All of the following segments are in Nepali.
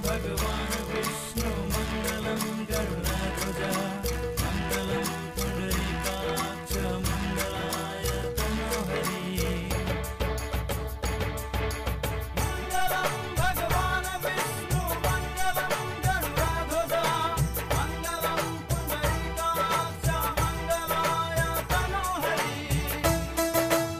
कन्यादान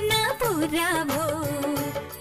सपना पूरा भो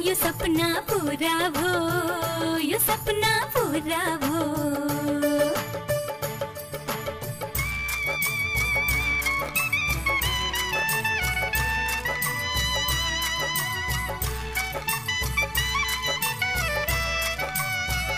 यो सपना पूरा भो यो सपना पूरा भो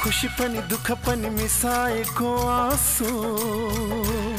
खुसी पनि दुःख पनि मिसाएको आँसु।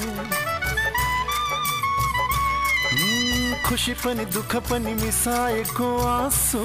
खुसी पनि दुःख पनि मिसाएको आँसु।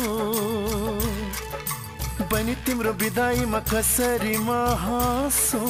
बनि तिम्रो विदाईमा कसरी म हाँसो?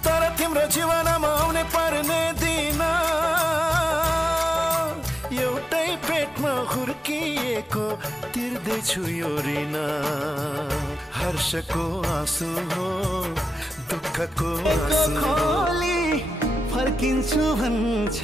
तर तिम्रो जीवनमा आउने पर्ने दिन एउटै पेटमा हुर्किएको तिर्दैछु यो ऋण। हर्षको आँसु हो दुःखको आँसु खोली फर्किन्छु भन्छ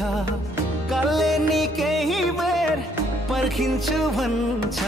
कसले नि केही बेर पर्खिन्छु भन्छ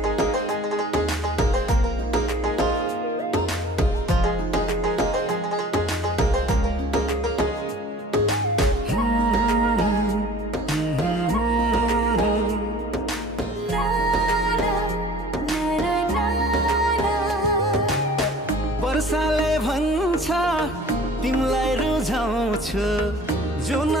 যোজনা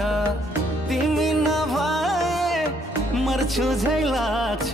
तिमी नभए मर्छु झै लाग्छ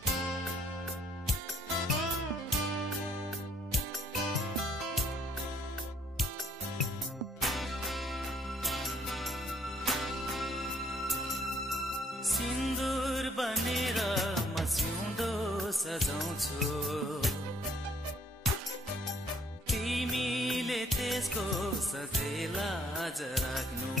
सजेला आज राख्नु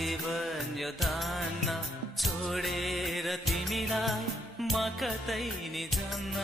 जीवन यो धान्न छोडेर तिमीलाई म कतै नि जान्न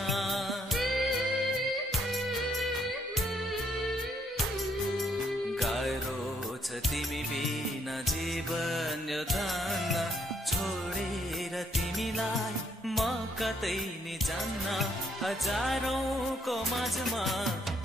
गाह्रो छ तिमी बिना जीवन यो धान्न छोडेर तिमीलाई म कतै नि जान्न हजारौँको माझमा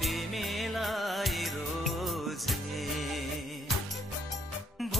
तिमीलाई रोजे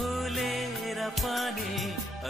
भुलेर पनि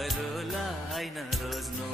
अरूलाई नरोज्नु।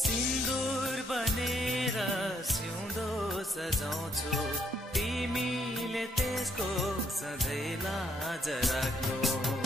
सिन्दुर बनेर सिउँदो सजाउँछु। तिमीले त्यसको सधैँ लाज राख्नु।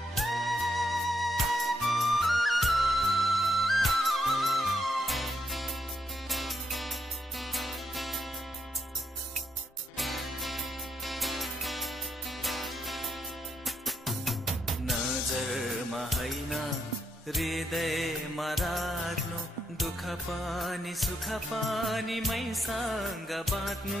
सुख पनि मैसँग बाँच्नु।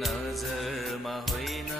नजरमा होइन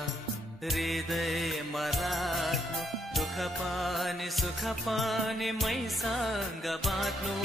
हृदयमा राख्नु। दुःख पनि सुख पनि मैसँग बाँच्नु।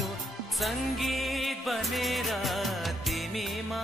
सङ्गीत बनेर तिमीमा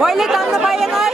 पहिले काम पाएन है।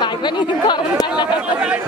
भाइ पनि गरौँ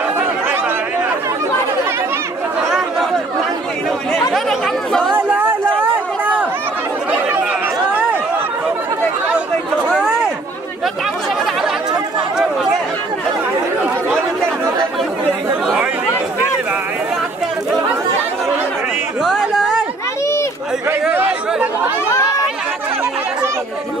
Thank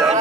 you.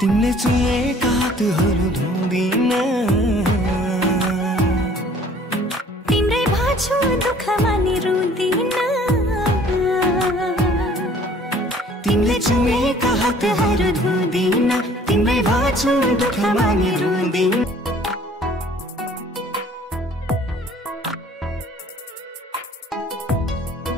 तिमीले चुमेका हातहरू धुँदिन। तिम्रै भाछु दुःखमा नि रुँदिन तिमीले चुमेका हातहरू धुँदिन। तिम्रै भाछु दुःखमा नि रुँदिन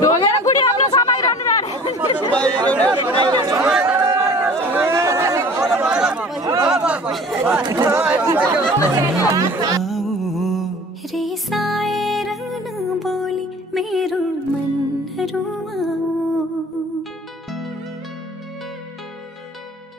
डोगेर गुड़ी हाम्रो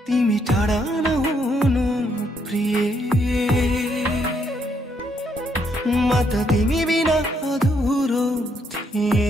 तिमी टाढा नहुनु प्रिय म त तिमी बिना अधुरो थिए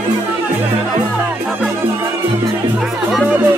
तपाईँले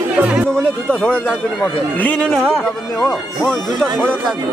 जुत्ता भने जुत्ता छोडेर जान्छु नि म फेरि लिनु न जुत्ता हो म जुत्ता छोडेर जान्छु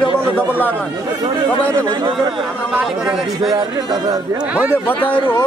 डबल तपाईँले मैले बच्चाहरू हो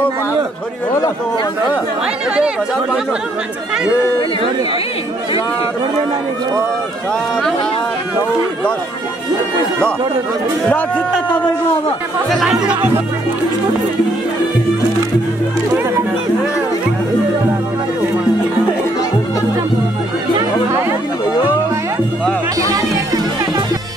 ल हो भनेर हजार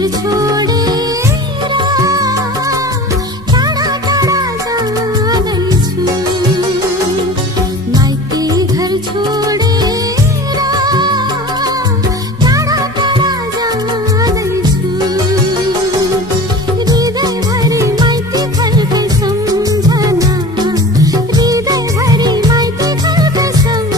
माइती घर